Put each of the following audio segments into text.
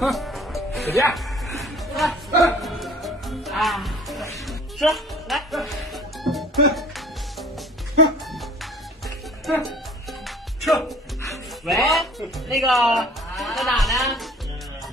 哼啊吃来。哼哼吃喂那个在哪呢？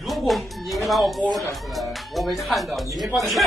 如果你没把我菠萝找出来我没看到你没放在去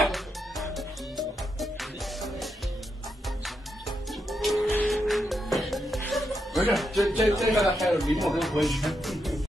没事这这这个还有林某跟何姨